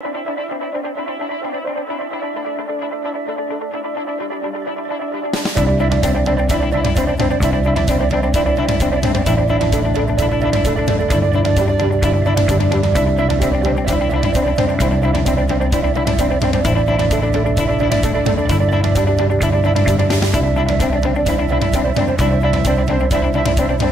you.